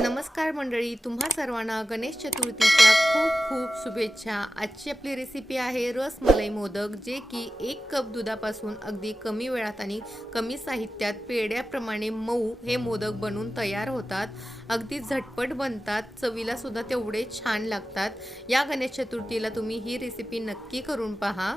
नमस्कार मंडळी तुम्हा सर्वांना गणेश चतुर्थीच्या खूप खूप शुभेच्छा. आजची आपली रेसिपी आहे रसमलाई मोदक जे की एक कप दुधापासून अगदी कमी वेळात आणि कमी साहित्यात पेड्याप्रमाणे मऊ हे मोदक बनून तयार होतात. अगदी झटपट बनतात चवीला सुद्धा तेवढे छान लागतात. या गणेश चतुर्थीला तुम्ही ही रेसिपी नक्की करून पहा.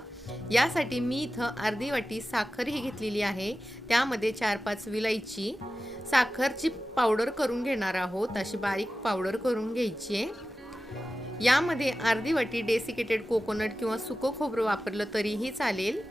यासाठी मी इथं अर्धी वाटी साखर ही घेतलेली आहे. त्यामध्ये चार पाच विलायची साखरची पावडर करून घेणार आहोत. अशी बारीक पावडर करून घ्यायची आहे. यामध्ये अर्धी वाटी डेसिकेटेड कोकोनट किंवा सुकं खोबरं वापरलं तरीही चालेल.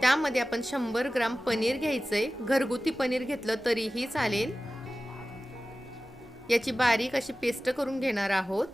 त्यामध्ये आपण शंभर ग्राम पनीर घ्यायचं आहे घरगुती पनीर घेतलं तरीही चालेल. याची बारीक अशी पेस्ट करून घेणार आहोत.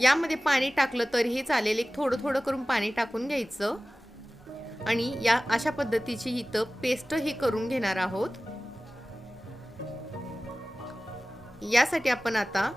यामध्ये पाणी टाकलं तरीही चालेल. एक थोडं थोडं करून पाणी टाकून घ्यायचं. आणि या अशा पद्धतीची इथं पेस्ट ही करून घेणार आहोत. यासाठी आपण आता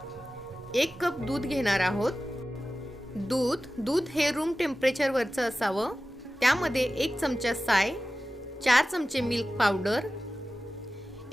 एक कप दूध घेणार आहोत. दूध दूध हे रूम टेम्परेचरवरचं असावं. त्यामध्ये एक चमचा साय चार चमचे मिल्क पावडर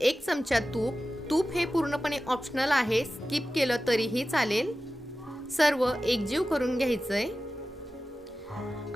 एक चमचा तूप. तूप हे पूर्णपणे ऑप्शनल आहे स्किप केलं तरीही चालेल. सर्व एकजीव करून घ्यायचं आहे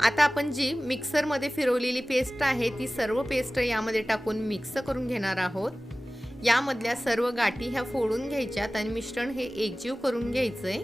आता आपण जी मिक्सरमध्ये फिरवलेली पेस्ट आहे ती सर्व पेस्ट यामध्ये टाकून मिक्स करून घेणार आहोत. यामधल्या सर्व गाठी ह्या फोडून घ्यायच्यात आणि मिश्रण हे एकजीव करून घ्यायचंय.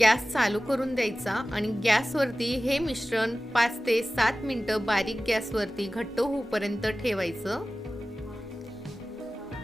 गॅस चालू करून द्यायचा आणि गॅसवरती हे मिश्रण पाच ते सात मिनटं बारीक गॅसवरती घट्ट होऊपर्यंत ठेवायचं.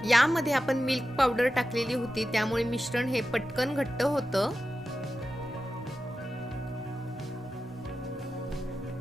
यामध्ये आपण मिल्क पावडर टाकलेली होती त्यामुळे मिश्रण हे पटकन घट्ट होतं.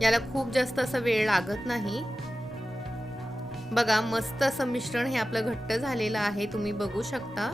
याला खूप जास्त असा वेळ लागत नाही. बघा मस्त असं मिश्रण हे आपलं घट्ट झालेलं आहे. तुम्ही बघू शकता.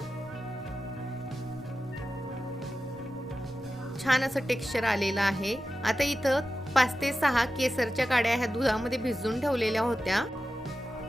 छान असं टेक्स्चर आलेलं आहे. आता इथं पाच ते सहा केसरच्या काड्या ह्या दुधामध्ये भिजून ठेवलेल्या होत्या.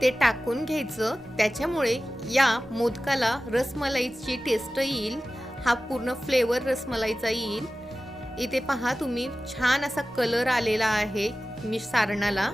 ते टाकून घ्यायचं. त्याच्यामुळे या मोदकाला रसमलाईची टेस्ट येईल. हा पूर्ण फ्लेवर रसमलाईचा येईल. इथे पहा तुम्ही छान असा कलर आलेला आहे मी सारणाला.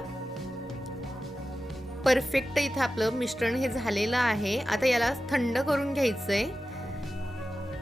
परफेक्ट इथं आपलं मिश्रण हे झालेलं आहे. आता याला थंड करून घ्यायचं आहे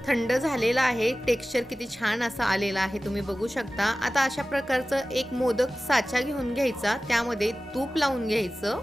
थंड झालेलं आहे. टेक्स्चर किती छान असं आलेलं आहे. तुम्ही बघू शकता. आता अशा प्रकारचं एक मोदक साचा घेऊन घ्यायचा. त्यामध्ये तूप लावून घ्यायचं.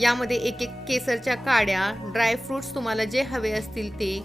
यामध्ये एक एक केसरच्या काड्या ड्रायफ्रुट्स तुम्हाला जे हवे असतील ते.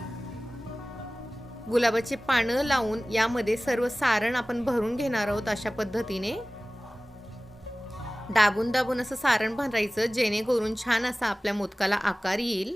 गुलाबाचे पानं लावून यामध्ये सर्व सारण आपण भरून घेणार आहोत अशा पद्धतीने. दाबून दाबून असं सारण भरायचं जेणेकरून छान असा आपल्या मोदकाला आकार येईल.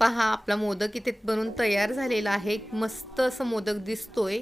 पहा आपला मोदक इथे बनून तयार झालेला आहे. मस्त असं मोदक दिसतोय.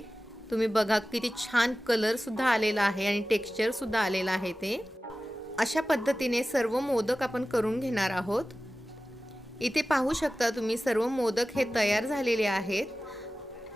तुम्ही बघा किती छान कलर सुद्धा आलेला आहे आणि टेक्स्चर सुद्धा आलेलं आहे ते. अशा पद्धतीने सर्व मोदक आपण करून घेणार आहोत. इथे पाहू शकता तुम्ही सर्व मोदक हे तयार झालेले आहेत.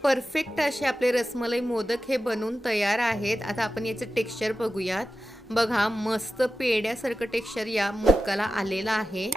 परफेक्ट असे आपले रसमलाई मोदक हे बनवून तयार आहेत. आता आपण याचं टेक्स्चर बघूयात. बघा मस्त पेड्यासारखं टेक्स्चर या मोदकाला आलेलं आहे.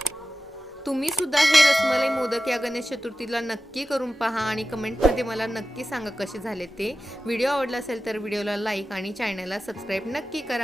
तुम्ही सुद्धा हे रसमलाई मोदक या गणेश चतुर्थीला नक्की करून पहा आणि कमेंटमध्ये मला नक्की सांगा कसे झाले ते. व्हिडिओ आवडला असेल तर व्हिडिओला लाईक आणि चॅनलला सबस्क्राईब नक्की करा.